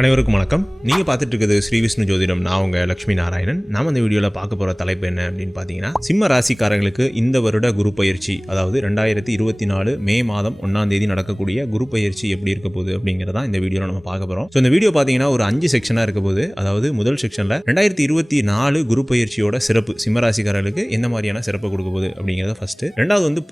அனைவருக்கும் வணக்கம். நீங்கள் பார்த்துட்டு இருக்கிறது ஸ்ரீ விஷ்ணு ஜோதிடம். நான் உங்கள் லக்ஷ்மி நாராயணன். நாம் இந்த வீடியோவில் பார்க்க போகிற தலைப்பு என்ன அப்படின்னு பார்த்தீங்கன்னா சிம்ம ராசிக்காரங்களுக்கு இந்த வருட குரு பயிற்சி அதாவது ரெண்டாயிரத்தி இருபத்தி நாலு மே மாதம் ஒன்றாம் தேதி நடக்கக்கூடிய குரு பயிற்சி எப்படி இருக்க போகுது அப்படிங்கிறதா இந்த வீடியோவில் நம்ம பார்க்க போகிறோம் ஸோ இந்த வீடியோ பார்த்தீங்கன்னா ஒரு அஞ்சு செக்ஷனாக இருக்க போது அதாவது முதல் செக்ஷனில் ரெண்டாயிரத்தி இருபத்தி நாலு குரு பயிற்சியோட சிறப்பு சிம்ம ராசிக்காரர்களுக்கு எந்த மாதிரியான சிறப்பு கொடுக்க போகுது அப்படிங்கிறத ஃபர்ஸ்ட் ரெண்டாவது வந்து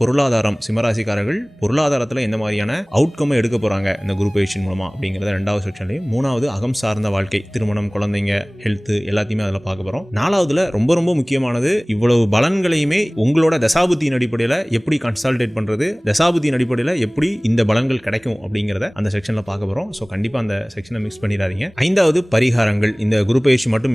பொருளாதாரம் சிம்ம ராசிக்காரர்கள் பொருளாதாரத்துல எந்த மாதிரியான அவுட்கம் எடுக்க போகிறாங்க இந்த குரு பயிற்சி மூலமாக அப்படிங்கிறத ரெண்டாவது செக்ஷன்லையும் மூணாவது அகம் சார்ந்த வாழ்க்கை திருமணம் குழந்தைங்க ஹெல்த் எல்லாத்தையுமே அதில் பார்க்க போகிறோம் நாலாவதுல ரொம்ப ரொம்ப முக்கியமானது இவ்வளவு பலன்களையுமே உங்களோட தசாபுத்தியின் அடிப்படையில் எப்படி கன்சல்டேட் பண்ணுறது தசாபுத்தியின் அடிப்படையில் எப்படி இந்த பலன்கள் கிடைக்கும் அப்படிங்கிறத அந்த செக்ஷனில் பார்க்க போகிறோம் ஸோ கண்டிப்பாக அந்த செக்ஷனை மிக்ஸ் பண்ணிடாதீங்க. ஐந்தாவது பரிகாரங்கள் இந்த குரு பயிற்சி மட்டும்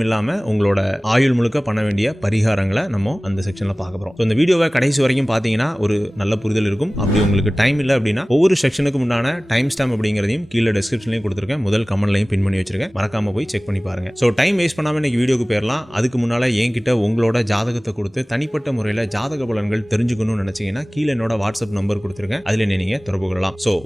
இல்லாமல் உங்களோட ஆயுள் முழுக்க பண்ண வேண்டிய பரிகாரங்களை நம்ம அந்த செக்ஷனில் பார்க்க போகிறோம் ஸோ இந்த வீடியோவை கடைசி வரைக்கும் பார்த்தீங்கன்னா ஒரு நல்ல புரிதல் இருக்கும். அப்படி உங்களுக்கு டைம் இல்லை அப்படின்னா ஒவ்வொரு செக்ஷனுக்கு உண்டான டைம் ஸ்டாம்ப் அப்படிங்கிறதையும் கீழே டிஸ்கிரிப்ஷன்லையும் கொடுத்துருக்கேன். முதல் கமெண்ட்லையும் பின் பண்ணி வச்சிருக்கேன். மறக்காம போய் செக் பண்ணி பாருங்க. ஸோ டைம் வேஸ்ட் பண்ணாம இன்னைக்கு வீடியோக்கு போயிடலாம் அதுக்கு முன்னால என்கிட்ட உங்களோட ஜாதகத்தை கொடுத்து தனிப்பட்ட முறையில் ஜாதக பலன்கள் தெரிஞ்சுக்கணும்னு நினைச்சீங்கன்னா கீழே என்னோட வாட்ஸ்அப் நம்பர் கொடுத்துருக்கேன் அதில் நீங்கள் தொடர்பு கொள்ளலாம். ஸோ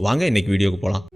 வாங்க இன்னைக்கு வீடியோக்கு போகலாம்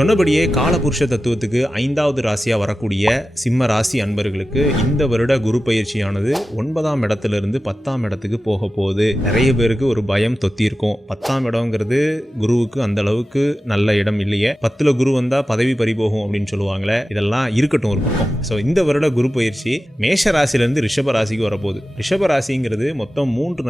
சொன்னபடியே காலபுருஷ தத்துவத்துக்கு ஐந்தாவது ராசியாக வரக்கூடிய சிம்ம ராசி அன்பர்களுக்கு இந்த வருட குரு பயிற்சியானது ஒன்பதாம் இடத்திலிருந்து பத்தாம் இடத்துக்கு போக போகுது. நிறைய பேருக்கு ஒரு பயம் தொத்தியிருக்கும் பத்தாம் இடம்ங்கிறது குருவுக்கு அந்த அளவுக்கு நல்ல இடம் இல்லையே. பத்தில் குரு வந்தால் பதவி பறிபோகும் அப்படின்னு சொல்லுவாங்களே. இதெல்லாம் இருக்கட்டும் ஒரு பக்கம். ஸோ இந்த வருட குரு பயிற்சி மேஷ ராசிலேருந்து ரிஷப ராசிக்கு வரப்போகுது. ரிஷப ராசிங்கிறது மொத்தம் மூன்று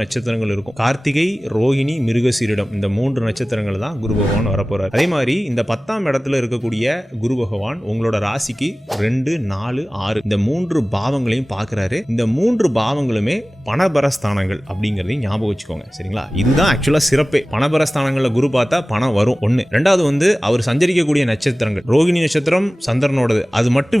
நட்சத்திரங்கள் இருக்கும். கார்த்திகை ரோகிணி மிருகசீரிடம் இந்த மூன்று நட்சத்திரங்கள் தான் குரு பகவான் வரப்போகிறார் அதே மாதிரி இந்த பத்தாம் இடத்துல இருக்கக்கூடிய குரு பகவான் உங்களோட ராசிக்கு ரெண்டு நாலு ஆறு இந்த மூன்று பாவங்களையும் பார்க்கறாரு. இந்த மூன்று பாவங்களுமே பணபரஸ்தானங்கள் அப்படிங்கிறதையும் ஞாபகம் வச்சுக்கோங்க. சரிங்களா? இதுதான் ஆக்சுவலாக சிறப்பே. பணபரஸ்தானங்களில் குரு பார்த்தா பணம் வரும். ஒன்று ரெண்டாவது வந்து அவர் சஞ்சரிக்கக்கூடிய நட்சத்திரங்கள். ரோகிணி நட்சத்திரம் சந்திரனோடது. அது மட்டும்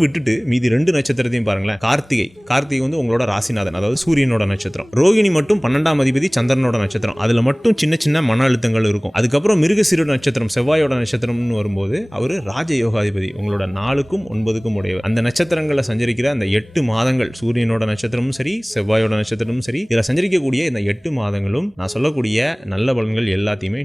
விட்டுட்டு மீதி ரெண்டு நட்சத்திரத்தையும் பாருங்களேன். கார்த்திகை. கார்த்திகை வந்து உங்களோட ராசிநாதன் அதாவது சூரியனோட நட்சத்திரம். ரோகிணி மட்டும் பன்னெண்டாம் அதிபதி சந்திரனோட நட்சத்திரம். அதில் மட்டும் சின்ன சின்ன மன அழுத்தங்கள் இருக்கும். அதுக்கப்புறம் மிருகசீர நட்சத்திரம் செவ்வாயோட நட்சத்திரம்னு வரும்போது அவர் ராஜ யோகாதிபதி உங்களோட நாலுக்கும் ஒன்பதுக்கும் உடையவர். அந்த நட்சத்திரங்களில் சஞ்சரிக்கிற அந்த எட்டு மாதங்கள் சூரியனோட நட்சத்திரமும் சரி செவ்வாயோட நட்சத்திரமும் சரி இதில் சஞ்சரிக்கக்கூடிய இந்த எட்டு மாதங்களும் நான் சொல்லக்கூடிய நல்ல பலன்கள் எல்லாத்தையுமே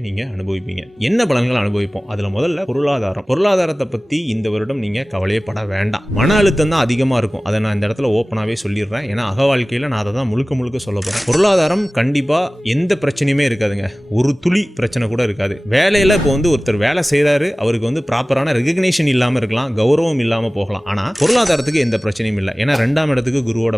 நீங்க அனுபவிப்பீங்க. என்ன பலன்கள் அனுபவிப்போம்? அதுல முதல்ல பொருளாதாரம். பொருளாதாரத்தை பத்தி இந்த வருடம் நீங்க கவலையப்பட வேண்டாம். மன அழுத்தம் தான் அதிகமா இருக்கும். அதை நான் இந்த இடத்துல ஓப்பனாவே சொல்லிடுறேன். ஏன்னா அக வாழ்க்கையில நான் அதை தான் முழுக்க முழுக்க சொல்ல போறேன். பொருளாதாரம் கண்டிப்பா எந்த பிரச்சனையுமே இருக்காதுங்க. ஒரு துளி பிரச்சனை கூட இருக்காது. வேலையில இப்போ வந்து ஒருத்தர் வேலை செய்கிறாரு அவருக்கு வந்து ப்ராப்பரான ரெகக்னேஷன் இல்லாமல் இருக்கலாம் கௌரவம் இல்லாமல் போகலாம். ஆனால் பொருளாதாரத்துக்கு எந்த பிரச்சனையும் இல்லை. ஏன்னா ரெண்டாம் இடத்துக்கு குருவோட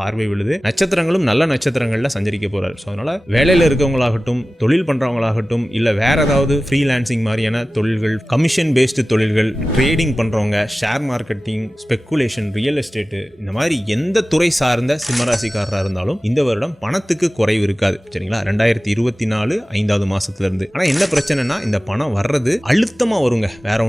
பார்வை விழுது. நட்சத்திரங்களும் நல்ல நட்சத்திரங்களில் சஞ்சரிக்க போகிறார் ஸோ அதனால் வேலையில் இருக்கவங்களாகட்டும் தொழில் பண்ணுறவங்களாகட்டும் இல்லை வேற ஏதாவது ஃப்ரீலான்சிங் மாதிரியான தொழில்கள் கமிஷன் பேஸ்டு தொழில்கள் ட்ரேடிங் பண்ணுறவங்க share marketing speculation real estate இந்த மாதிரி எந்த துறை சார்ந்த சிம்மராசிக்காரராக இருந்தாலும் இந்த வருடம் பணத்துக்கு குறைவு இருக்காது. சரிங்களா? ரெண்டாயிரத்தி இருபத்தி நாலு ஐந்தாவது மாதத்துலேருந்து ஆனால் என்ன பிரச்சனைனா இந்த பணம் வர்றது அழுத்தமாக வருங்க. வேற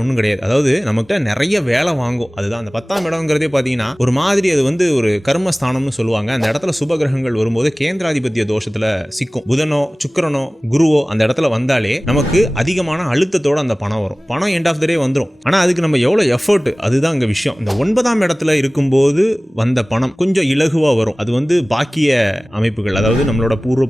ஒன்றும் கிடையாது. அதாவது நமக்கிட்ட நிறைய வேலை வாங்கும். அதுதான் அந்த பத்தாம் இடம்ங்கிறதே பார்த்தீங்கன்னா ஒரு மாதிரி அது வந்து ஒரு கர்மஸ்தானம்னு சொல்லுவாங்க. அந்த இடத்துல சுபகிரகங்கள் வரும்போது கேந்திராதிபத்திய தோஷத்துல சிக்கும். புதனோ சுக்கிரனோ குருவோ அந்த இடத்துல வந்தாலே நமக்கு அதிகமான அழுத்தத்தோட அந்த பணம் வரும். பணம் எண்ட் ஆஃப் த டே வந்துடும் ஆனால் அதுக்கு நம்ம எவ்வளோ எஃபர்ட் அதுதான் அங்கே விஷயம். இந்த ஒன்பதாம் இடத்துல இருக்கும்போது வந்த பணம் கொஞ்சம் இலகுவாக வரும். அது வந்து பாக்கிய அமைப்புகள் அதாவது நம்மளோட பூர்வ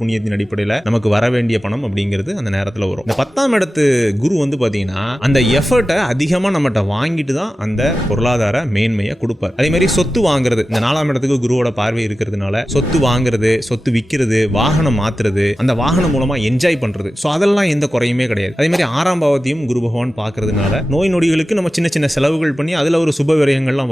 புண்ணியத்தின் அடிப்படையில் நமக்கு வர வேண்டிய பணம் அப்படிங்கிறது அந்த நேரத்தில் வரும். இந்த பத்தாம் இடத்து குரு வந்து பார்த்தீங்கன்னா அந்த எஃபர்ட்டை அதிகமாக நம்மகிட்ட வாங்கிட்டு தான் அந்த பொருளாதார மேன்மையை கொடுப்பார். அதே மாதிரி சொத்து வாங்குறது இந்த நாலாம் இடத்துக்கு குருவோட பார்வை இருக்கிறதுனால சொத்து வாங்குறது சொத்து விற்கிறது வாகனம் மாத்துறது அந்த வாகனம் மூலமா என்ஜாய் பண்றது. ஸோ அதெல்லாம் எந்த குறையுமே கிடையாது. அதே மாதிரி ஆறாம் பாவத்தையும் குரு பகவான் பார்க்கறதுனால நோய் நொடிகளுக்கு நம்ம சின்ன சின்ன செலவுகள் பண்ணி அதுல ஒரு சுப விரயங்கள்லாம்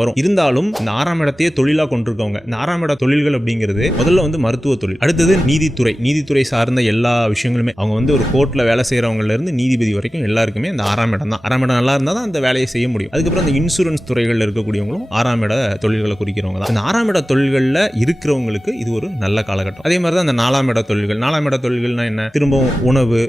வரும். இருந்தாலும் இந்த ஆறாம் இடத்தையே தொழிலாக கொண்டிருக்கவங்க இந்த ஆறாம் இட தொழில்கள் அப்படிங்கிறது முதல்ல வந்து மருத்துவ தொழில் அடுத்தது நீதித்துறை. நீதித்துறை சார்ந்த எல்லா விஷயங்களுமே அவங்க வந்து ஒரு கோர்ட்டில் வேலை செய்கிறவங்கலேருந்து நீதிபதி வரைக்கும் எல்லாருக்குமே இந்த ஆறாம் இடம் தான். ஆறாம் இடம் நல்லா இருந்தால் தான் அந்த வேலையை செய்ய முடியும். அதுக்கப்புறம் அந்த இன்சூரன்ஸ் துறைகளில் இருக்கக்கூடியவங்களும் ஆறாம் இட தொழில்களை குறிக்கிறவங்க தான். அந்த ஆறாம் இட தொழில்களில் இருக்கிறவங்களுக்கு இது ஒரு நல்ல காலகட்டம். அதே மாதிரி தான் அந்த நாலாம் இட தொழில்கள். நாலாம் இட தொழில்கள்னா என்ன? திரும்பவும் உணவு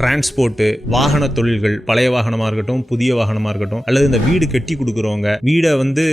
டிரான்ஸ்போர்ட்டு வாகன தொழில்கள் பழைய வாகனமாக இருக்கட்டும் புதிய வாகனமாக இருக்கட்டும் அல்லது இந்த வீடு கட்டி கொடுக்குறவங்க வீடை வந்து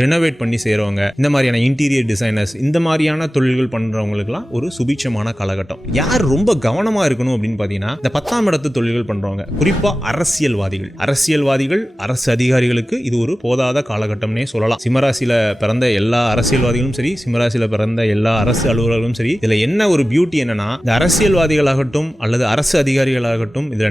ரெனோவேட் பண்ணி செய்கிறவங்க இந்த மாதிரியான இன்டீரியர் டிசைனர்ஸ் இந்த மாதிரியான தொழில்கள் பண்ணுறவங்களுக்குலாம் ஒரு சுபிட்சமான காலகட்டம். யார் ரொம்ப கவனமாக இருக்கணும் அப்படின்னு பார்த்தீங்கன்னா இந்த பத்தாம் இடத்து தொழில்கள் பண்ணுறவங்க குறிப்பாக அரசியல்வாதிகள். அரசியல்வாதிகள் அரசு அதிகாரிகளுக்கு இது ஒரு போதாத காலகட்டம்னே சொல்லலாம். சிம்மராசியில பிறந்த எல்லா அரசியல்வாதிகளும் சரி சிம்மராசியில பிறந்த எல்லா அரசு அலுவலர்களும் சரி இதுல என்ன ஒரு பியூட்டி என்னன்னா இந்த அரசியல்வாதிகளாகட்டும் அல்லது அரசு அதிகாரிகளாகட்டும் இதுல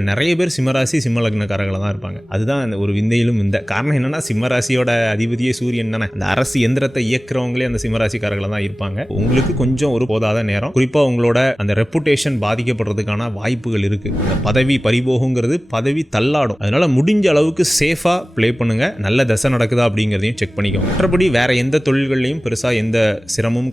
நிறைய பேர் சிம்மராசி சிம்மலக்னக்காரர்களாக தான் இருப்பாங்க. அதுதான் அந்த ஒரு விந்தையிலும் இந்த காரணம் என்னன்னா சிம்மராசியோட அதிபதியே சூரியன் தானே. அந்த அரசு எந்திரத்தை இயக்குறவங்களே அந்த சிம்மராசிக்காரர்களாக தான் இருப்பாங்க. உங்களுக்கு கொஞ்சம் ஒரு போதாத நேரம். குறிப்பா உங்களோட அந்த ரெப்புடேஷன் பாதிக்கப்படுறதுக்கான வாய்ப்புகள் இருக்கு. அந்த பதவி பறிபோகுங்கிறது பதவி தள்ளாடும். அதனால முடிஞ்ச அளவுக்கு சேஃப் சேஃபாக ப்ளே பண்ணுங்கள் நல்ல தசை நடக்குதா அப்படிங்கிறதையும் செக் பண்ணிக்கோங்க. மற்றபடி வேறு எந்த தொழில்கள்லையும் பெருசாக எந்த சிரமமும்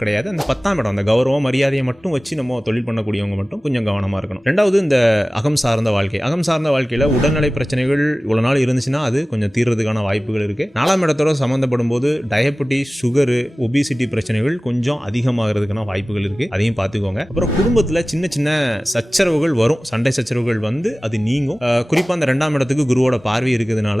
கிடையாது. அந்த பத்தாம் இடம் அந்த கௌரவம் மரியாதையை மட்டும் வச்சு நம்ம தொழில் பண்ணக்கூடியவங்க மட்டும் கொஞ்சம் கவனமாக இருக்கணும். ரெண்டாவது இந்த அகம் சார்ந்த வாழ்க்கை. அகம் சார்ந்த வாழ்க்கையில் உடல்நிலை பிரச்சனைகள் இவ்வளோ நாள் இருந்துச்சுன்னா அது கொஞ்சம் தீர்றதுக்கான வாய்ப்புகள் இருக்குது நாலாம் இடத்தோட சம்மந்தப்படும் போது டயபெட்டிஸ் சுகரு ஒபிசிட்டி பிரச்சனைகள் கொஞ்சம் அதிகமாகிறதுக்கான வாய்ப்புகள் இருக்குது அதையும் பார்த்துக்கோங்க. அப்புறம் குடும்பத்தில் சின்ன சின்ன சச்சரவுகள் வரும். சண்டை சச்சரவுகள் வந்து அது நீங்கும். குறிப்பாக அந்த ரெண்டாம் இடத்துக்கு குருவோட பார்வை இருக்கிறதுனால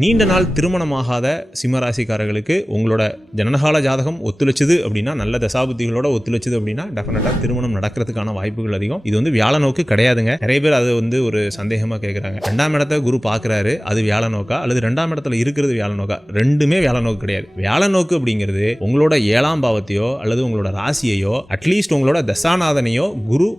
நீண்ட நாள் திருமணமாகாத சிம்மராசிக்காரர்களுக்கு உங்களோட ஜனனகால ஜாதகம் ஒத்துழைச்சது அப்படின்னா நல்ல தசாபுத்திகளோட ஒத்துழைச்சது அப்படின்னா டெஃபினட்டா திருமணம் நடக்கிறதுக்கான வாய்ப்புகள் அதிகம். இது வந்து வியாழ நோக்கு கிடையாதுங்க. நிறைய பேர் அது வந்து ஒரு சந்தேகமா கேட்குறாங்க ரெண்டாம் இடத்த குரு பார்க்குறாரு அது வியாழ நோக்கா? அல்லது ரெண்டாம் இடத்துல இருக்கிறது வியாழ நோக்கா? ரெண்டுமே வியாழ நோக்கு கிடையாது. வியாழ நோக்கு அப்படிங்கிறது உங்களோட ஏழாம் பாவத்தையோ அல்லது உங்களோட ராசியையோ அட்லீஸ்ட் உங்களோட தசாநாதனையோ குரு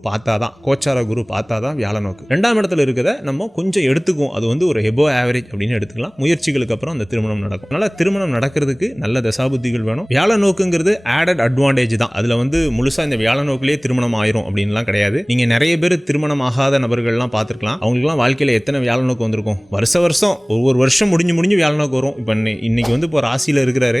பார்த்தாதான் கோச்சார குரு பார்த்தாதான் வியாழ நோக்கு. ரெண்டாம் இடத்துல இருக்கிறத நம்ம கொஞ்சம் எடுத்துக்கும் அது வந்து ஒரு எபோ ஆவரேஜ் அப்படின்னு எடுத்துக்கலாம். முயற்சிகளுக்கு அப்புறம் அந்த திருமணம் நடக்கும். அதனால திருமணம் நடக்கிறதுக்கு நல்ல தசாபுத்திகள் வேணும். வியாழ நோக்குங்கிறது ஆடட் அட்வான்டேஜ் தான். அதுல வந்து முழுசா இந்த வியாழ நோக்கிலேயே திருமணம் ஆயிரும் அப்படின்லாம் கிடையாது. நீங்க நிறைய பேர் திருமணம் ஆகாத நபர்கள்லாம் பார்த்துருக்கலாம். அவங்களுக்குலாம் வாழ்க்கையில எத்தனை வியாழ நோக்கு வந்திருக்கும்? வருஷ வருஷம் ஒவ்வொரு வருஷம் முடிஞ்சு முடிஞ்சு வியாழ நோக்கு வரும். இப்போ இன்னைக்கு வந்து இப்போ ராசியில இருக்கிறாரு.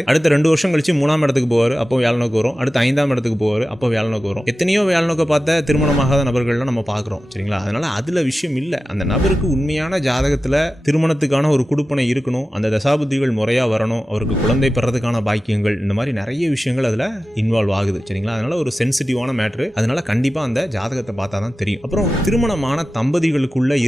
அடுத்த ரெண்டு வருஷம் கழிச்சு மூணாம் இடத்துக்கு போவார் அப்போ வியாழ நோக்கு வரும். அடுத்து ஐந்தாம் இடத்துக்கு போவார் அப்போ வியாழ நோக்கு வரும். எத்தனையோ வியாழ நோக்கை பார்த்த திருமணமாகாத நபர்கள்லாம் நம்ம பார்க்குறோம். சரிங்களா? அதனால அதுல விஷயம் இல்லை. அந்த நபருக்கு உண்மையான ஜாதகத்துல திருமணத்துக்கான ஒரு குடுப்பனை இருக்கணும் அந்த தசாபுத்திகள் முறையாக வரணும் அவருக்கு குழந்தை பெறதுக்கான பாக்கியங்கள் இந்த மாதிரி நிறைய விஷயங்கள் அதில் இன்வால்வ் ஆகுது சரிங்களா? அதனால ஒரு சென்சிட்டிவான மேட்ரு அதனால கண்டிப்பாக அந்த ஜாதகத்தை பார்த்தா தான் தெரியும். அப்புறம் திருமணமான தம்பதிகளுக்குள்ளே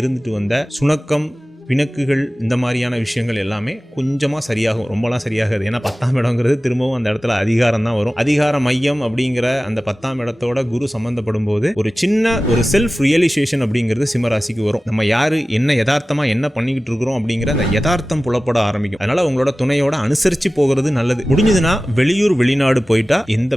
இருந்துட்டு வந்த சுணக்கம் பிணக்குகள் இந்த மாதிரியான விஷயங்கள் எல்லாமே கொஞ்சமாக சரியாகும். ரொம்பலாம் சரியாகாது. ஏன்னா பத்தாம் இடங்கிறது திரும்பவும் அந்த இடத்துல அதிகாரம் தான் வரும். அதிகார மையம் அப்படிங்கிற அந்த பத்தாம் இடத்தோட குரு சம்பந்தப்படும் போது ஒரு சின்ன ஒரு செல்ஃப் ரியலைசேஷன் அப்படிங்கிறது சிம்மராசிக்கு வரும். நம்ம யாரு என்ன யதார்த்தமா என்ன பண்ணிக்கிட்டு இருக்கிறோம் அப்படிங்கிற அந்த யதார்த்தம் புலப்பட ஆரம்பிக்கும். அதனால உங்களோட துணையோட அனுசரிச்சு போகிறது நல்லது. முடிஞ்சதுன்னா வெளியூர் வெளிநாடு போயிட்டா எந்த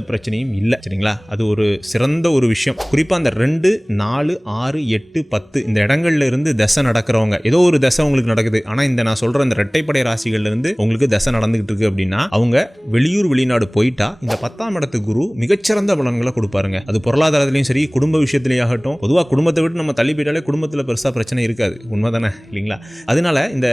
பிரச்சனையும் இல்லை. சரிங்களா? அது ஒரு சிறந்த ஒரு விஷயம். குறிப்பா அந்த ரெண்டு நாலு ஆறு எட்டு பத்து இந்த இடங்கள்ல இருந்து தசை நடக்கிறவங்க ஏதோ ஒரு தசை உங்களுக்கு நடக்குது. ஆனா இந்த நான் சொல்ற இந்த ரெட்டைப்படை ராசிகள்ல இருந்து உங்களுக்கு தசை நடந்துகிட்டு இருக்கு அப்படின்னா அவங்க வெளியூர் வெளிநாடு போயிட்டா இந்த பத்தாம் இடத்து குரு மிகச்சிறந்த பலன்களை கொடுப்பாருங்க. அது பொருளாதாரத்திலையும் சரி குடும்ப விஷயத்திலையும் ஆகட்டும் பொதுவாக குடும்பத்தை விட்டு நம்ம தள்ளி போயிட்டாலே குடும்பத்தில் பெருசா பிரச்சனை இருக்காது. உண்மைதானே? இல்லைங்களா? அதனால இந்த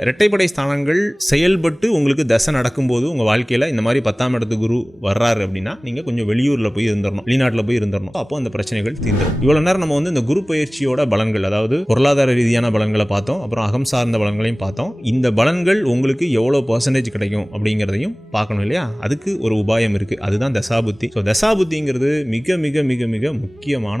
இரட்டைப்படை ஸ்தானங்கள் செயல்பட்டு உங்களுக்கு தசை நடக்கும்போது உங்க வாழ்க்கையில இந்த மாதிரி பத்தாம் இடத்து குரு வர்றாரு அப்படின்னா நீங்க கொஞ்சம் வெளியூர்ல போய் இருந்துடணும் வெளிநாட்டில் போய் இருந்துடணும் அப்போ அந்த பிரச்சனைகள் தீர்ந்துடும் இவ்வளவு நேரம் நம்ம வந்து இந்த குரு பயிற்சியோட பலன்கள் அதாவது பொருளாதார ரீதியான பலன்களை பார்த்தோம். அப்புறம் அகம் சார்ந்த பலன்களையும் பார்த்தோம். இந்த பலன்கள் உங்களுக்கு எவ்வளோ பர்சன்டேஜ் கிடைக்கும் அப்படிங்கிறதையும் பார்க்கணும் இல்லையா? அதுக்கு ஒரு உபாயம் இருக்குது அதுதான் தசாபுத்தி. ஸோ தசாபுத்திங்கிறது மிக மிக மிக மிக முக்கியமான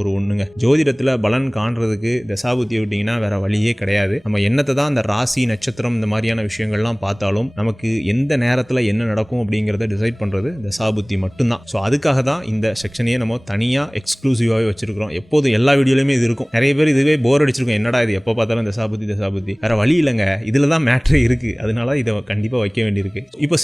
ஒரு ஒன்றுங்க ஜோதிடத்தில் பலன் காண்றதுக்கு தசாபுத்தியை விட்டிங்கன்னா வேற வழியே கிடையாது. நம்ம என்னத்தை தான் அந்த ராசி நட்சத்திரம் இந்த மாதிரியான விஷயங்கள்லாம் பார்த்தாலும் நமக்கு எந்த நேரத்தில் என்ன நடக்கும் அப்படிங்கிறத டிசைட் பண்ணுறது தசாபுத்தி மட்டும்தான். ஸோ அதுக்காக தான் இந்த செக்ஷனையே நம்ம தனியாக எக்ஸ்க்ளூசிவாகவே வச்சிருக்கிறோம். எப்போதும் எல்லா வீடியோலையுமே இது இருக்கும். நிறைய பேர் இதுவே போர் அடிச்சிருக்கும். என்னடா இது? எப்போ பார்த்தாலும் தசாபுத்தி தசாபுத்தி. வேற வழி இல்லைங்க. இதில் தான் மேட்ரே இருக்குது அதனால இதை கண்டிப்பாக வைக்க வேண்டியிருக்கு. இப்போ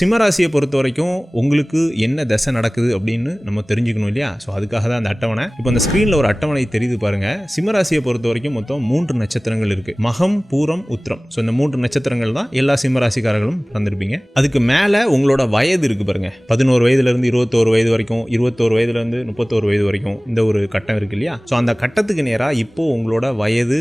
சிம்மராசியை பொறுத்த வரைக்கும் உங்களுக்கு என்ன தசை நடக்குது அப்படின்னு நம்ம தெரிஞ்சுக்கணும் இல்லையா? ஸோ அதுக்காக தான் அந்த அட்டவணை. இப்போ அந்த ஸ்க்ரீனில் ஒரு அட்டவணை தெரியுது பாருங்கள் சிம்மராசியை பொறுத்த வரைக்கும் மொத்தம் மூன்று நட்சத்திரங்கள் இருக்குது மகம் பூரம் உத்திரம். ஸோ இந்த மூன்று நட்சத்திரங்கள் தான் எல்லா சிம்மராசிக்காரர்களும் பிறந்திருப்பீங்க. அதுக்கு மேலே உங்களோட வயது இருக்குது பாருங்க. பதினோரு வயதுலேருந்து இருபத்தோரு வயது வரைக்கும் இருபத்தோரு வயதுலேருந்து முப்பத்தோரு வயது வரைக்கும் இந்த ஒரு கட்டம் இருக்கு இல்லையா? ஸோ அந்த கட்டத்துக்கு நேராக இப்போது உங்களோட வயது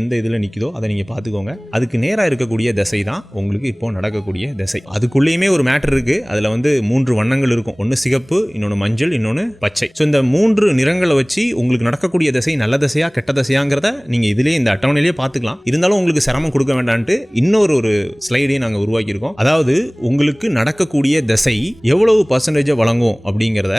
எந்த இதில் நிற்குதோ அதை நீங்கள் பார்த்துக்கோங்க. அதுக்கு நேராக இருக்கக்கூடிய திசை தான் உங்களுக்கு இப்போ நடக்கக்கூடிய திசை. அதுக்குள்ளேயுமே ஒரு மேட்டர் இருக்கு. அதில் வந்து மூன்று வண்ணங்கள் இருக்கும். ஒன்று சிகப்பு இன்னொன்று மஞ்சள் இன்னொன்று பச்சை. ஸோ இந்த மூன்று நிறங்களை வச்சு உங்களுக்கு நடக்கக்கூடிய திசை நல்ல திசையா கெட்ட திசையாங்கிறத நீங்கள் இதுலேயே இந்த அட்டவணையிலேயே பார்த்துக்கலாம். இருந்தாலும் உங்களுக்கு சிரமம் கொடுக்க வேண்டான்ட்டு இன்னொரு ஒரு ஸ்லைடையும் நாங்கள் உருவாக்கியிருக்கோம். அதாவது உங்களுக்கு நடக்கக்கூடிய திசை எவ்வளவு பர்சன்டேஜை வழங்கும் அப்படிங்கிறத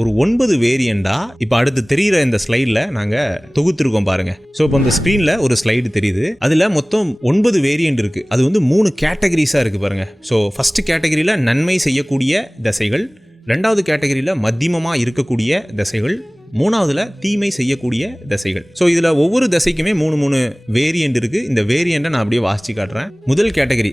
ஒரு ஒன்பது வேரியண்டா இப்போ அடுத்து தெரியிற இந்த ஸ்லைடில் நாங்கள் தொகுத்திருக்கோம் பாருங்க. ஸோ இப்போ இந்த ஸ்க்ரீனில் ஒரு ஸ்லைடு தெரியுது. அதில் மொத்தம் ஒன்பது வேரியண்ட் இருக்குது அது வந்து மூணு கேட்டகரிஸாக இருக்கு பாருங்க. ஸோ ஃபர்ஸ்ட் கேட்டகரியில் நன்மை செய்யக்கூடிய திசைகள் ரெண்டாவது கேட்டகரியில் மத்தியமமாக இருக்கக்கூடிய திசைகள் மூணாவதுல தீமை செய்யக்கூடிய திசைகள். ஸோ இதுல ஒவ்வொரு திசைக்குமே மூணு மூணு வேரியண்ட் இருக்கு. இந்த வேரியண்ட்டை நான் அப்படியே வாசிச்சு காட்டுறேன். முதல் கேட்டகரி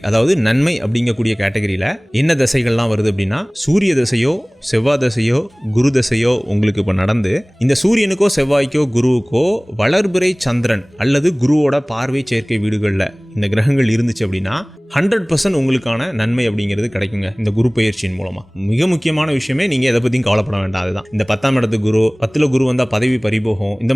அதாவது நன்மை அப்படிங்கக்கூடிய கேட்டகரியில என்ன திசைகள்லாம் வருது அப்படின்னா சூரிய திசையோ செவ்வாய் திசையோ குரு திசையோ உங்களுக்கு இப்போ நடந்து இந்த சூரியனுக்கோ செவ்வாய்க்கோ குருவுக்கோ வளர்பிறை சந்திரன் அல்லது குருவோட பார்வை சேர்க்கை வீடுகளில் இந்த கிரகங்கள் இருந்துச்சு அப்படின்னா ஹண்ட்ரட் பர்சன்ட் உங்களுக்கான நன்மை அப்படிங்கிறது கிடைக்குங்க இந்த குரு பயிற்சியின் மூலமாக மிக முக்கியமான விஷயமே நீங்க எதை பற்றியும் கவலைப்பட வேண்டாம் அதுதான். இந்த பத்தாம் இடத்து குரு பத்தில் குரு வந்தால் பதவி பறிபோகும் இந்த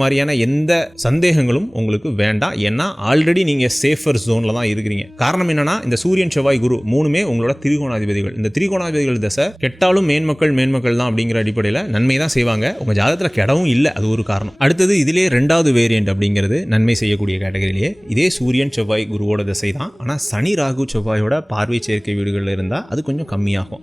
மாதிரியான எந்த சந்தேகங்களும் உங்களுக்கு வேண்டாம். ஏன்னா ஆல்ரெடி நீங்கள் சேஃபர் ஜோனில் தான் இருக்கிறீங்க. காரணம் என்னன்னா இந்த சூரியன் செவ்வாய் குரு மூணுமே உங்களோட திரிகோணாதிபதிகள். இந்த திரிகோணாதிபதிகள் தசை கெட்டாலும் மேன்மக்கள் மேன்மக்கள் தான் அப்படிங்கிற அடிப்படையில் நன்மை தான் செய்வாங்க. உங்கள் ஜாதகத்தில் கெடவும் இல்லை அது ஒரு காரணம். அடுத்தது இதிலே ரெண்டாவது வேரியண்ட் அப்படிங்கிறது நன்மை செய்யக்கூடிய கேட்டகரியிலேயே இதே சூரியன் செவ்வாய் குருவோட திசை தான். ஆனால் சனி ராகு செவ்வாயோட பார்வை சேர்க்கை வீடுகளில் இருந்தால் அது கொஞ்சம் கம்மியாகும்.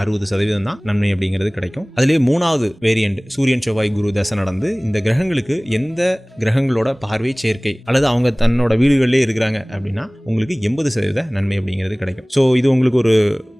அறுபது சதவீதம் தான் நன்மை அப்படிங்கிறது கிடைக்கும். அதிலே மூணாவது வேரியண்ட் சூரியன் செவ்வாய் குரு தசை நடந்து இந்த கிரகங்களுக்கு எந்த கிரகங்களோட பார்வை சேர்க்கை அல்லது அவங்க தன்னோட வீடுகளிலே இருக்கிறாங்க அப்படின்னா உங்களுக்கு எண்பது சதவீத நன்மை அப்படிங்கிறது கிடைக்கும். ஸோ இது உங்களுக்கு ஒரு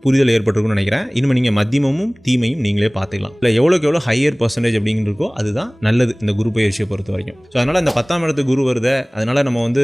புரிதல் ஏற்பட்டிருக்கும்னு நினைக்கிறேன். இனிமேல் நீங்கள் மத்தியமும் தீமையும் நீங்களே பார்த்துக்கலாம். இல்லை எவ்வளோக்கு எவ்வளோ ஹையர் பர்சன்டேஜ் அப்படிங்கிறது இருக்கோ அதுதான் நல்லது இந்த குரு பயிற்சியை பொறுத்த வரைக்கும். ஸோ அதனால் இந்த பத்தாம் இடத்து குரு வருது. அதனால் நம்ம வந்து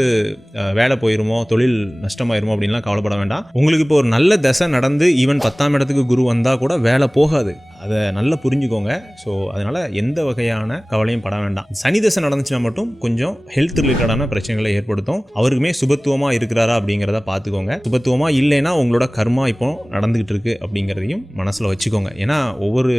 வேலை போயிருமோ தொழில் நஷ்டமாயிருமோ அப்படின்லாம் கவலைப்பட வேண்டாம். உங்களுக்கு இப்போ ஒரு நல்ல தசை நடந்து ஈவன் பத்தாம் இடத்துக்கு குரு வந்தால் கூட வேலை போகாது. அதை நல்லா புரிஞ்சுக்கோங்க. ஸோ அதனால் எந்த வகையான கவலையும் பட வேண்டாம். சனி தசை நடந்துச்சுன்னா மட்டும் கொஞ்சம் ஹெல்த் ரிலேட்டடான பிரச்சனைகளை ஏற்படுத்தும். அவருக்குமே சுபத்துவமாக இருக்கிறாரா அப்படிங்கிறத பார்த்துக்கோங்க. சுபத்துவமாக இல்லைன்னா உங்களோட கர்மா இப்போ நடந்துகிட்டு இருக்கு அப்படிங்கிறதையும் மனசில் வச்சுக்கோங்க. ஏன்னா ஒவ்வொரு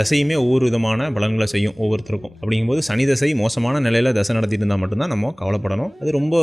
தசையுமே ஒவ்வொரு விதமான பலன்களை செய்யும் ஒவ்வொருத்தருக்கும். அப்படிங்கும்போது சனி தசை மோசமான நிலையில் தசை நடத்திட்டு இருந்தால் மட்டும்தான் நம்ம கவலைப்படணும். அது ரொம்ப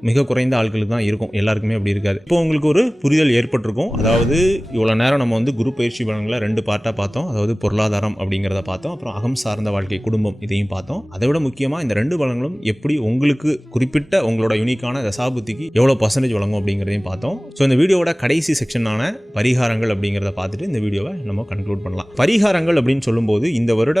மிக குறைந்த ஆட்களுக்கு தான் இருக்கும். எல்லாருக்குமே அப்படி இருக்காது. இப்போ உங்களுக்கு ஒரு புரிதல் ஏற்பட்டிருக்கும். அதாவது இவ்வளோ நேரம் நம்ம வந்து குரு பயிற்சி பலன்களை ரெண்டு பார்ட்டாக பார்த்தோம். அதாவது பொருளாதாரம் அப்படிங்கிறத பார்த்தோம். அப்புறம் அகம் சார்ந்த வாழ்க்கை குடும்பம் இதையும் பார்த்தோம். அதை விட முக்கியமாக இந்த ரெண்டு பலங்களும் எப்படி உங்களுக்கு குறிப்பிட்ட உங்களோட யூனிக்கான தசாபுத்திக்கு எவ்வளோ பர்சன்டேஜ் வழங்கும் அப்படிங்கிறதையும் பார்த்தோம். ஸோ இந்த வீடியோவோட கடைசி செக்ஷனான பரிகாரங்கள் அப்படிங்கிறத பார்த்துட்டு இந்த வீடியோவை நம்ம கன்க்ளூட் பண்ணலாம். பரிகாரங்கள் அப்படின்னு சொல்லும்போது இந்த வருட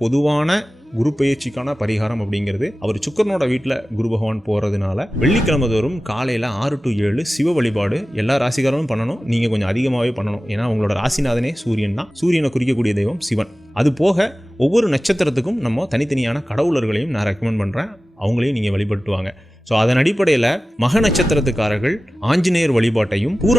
பொதுவான குரு பயிற்சிக்கான பரிகாரம் அப்படிங்கிறது. அவர் சுக்கரனோட வீட்டில் குரு பகவான் போகிறதுனால வெள்ளிக்கிழமை தோறும் காலையில் ஆறு டு ஏழு சிவ வழிபாடு எல்லா ராசிக்காரரும் பண்ணணும். நீங்கள் கொஞ்சம் அதிகமாகவே பண்ணணும். ஏன்னா உங்களோட ராசிநாதனே சூரியன் தான். சூரியனை குறிக்கக்கூடிய தெய்வம் சிவன். அது போக ஒவ்வொரு நட்சத்திரத்துக்கும் நம்ம தனித்தனியான கடவுளர்களையும் நான் ரெக்கமெண்ட் பண்ணுறேன் அவங்களையும் நீங்கள் வழிபட்டுவாங்க. ஸோ அதன் அடிப்படையில் மக நட்சத்திரத்துக்காரர்கள் ஆஞ்சநேயர் வழிபாட்டையும் பூர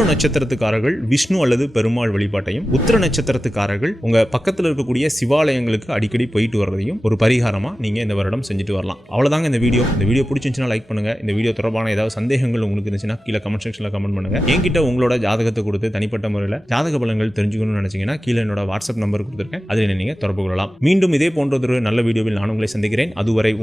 நட்சத்திரத்துக்காரர்கள் விஷ்ணு அல்லது பெருமாள் வழிபாட்டையும் உத்திர நட்சத்திரத்துக்காரர்கள் உங்கள் பக்கத்தில் இருக்கக்கூடிய சிவாலயங்களுக்கு அடிக்கடி போயிட்டு வர்றதையும் ஒரு பரிகாரமாக நீங்கள் இந்த வருடம் செஞ்சுட்டு வரலாம். அவ்வளோதாங்க இந்த வீடியோ. இந்த வீடியோ பிடிச்சிருந்துச்சுன்னா லைக் பண்ணுங்கள் இந்த வீடியோ தொடர்பான ஏதாவது சந்தேகங்கள் உங்களுக்கு இருந்துச்சுன்னா கீழே கமெண்ட் செக்ஷனில் கமெண்ட் பண்ணுங்கள் என்கிட்ட உங்களோட ஜாதகத்தை கொடுத்து தனிப்பட்ட முறையில் ஜாதக பலன்கள் தெரிஞ்சுக்கணும்னு நினச்சிங்கன்னா கீழே என்னோட வாட்ஸ்அப் நம்பர் கொடுத்துருக்கேன். அதில் நீங்கள் தொடர்பு கொள்ளலாம். மீண்டும் இதே போன்றதொரு நல்ல வீடியோவில் நான் உங்களை சந்திக்கிறேன். அதுவரை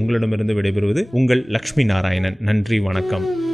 உங்களிடமிருந்து விடைபெறுவது உங்கள் லக்ஷ்மி நாராயணன். நன்றி வணக்கம்.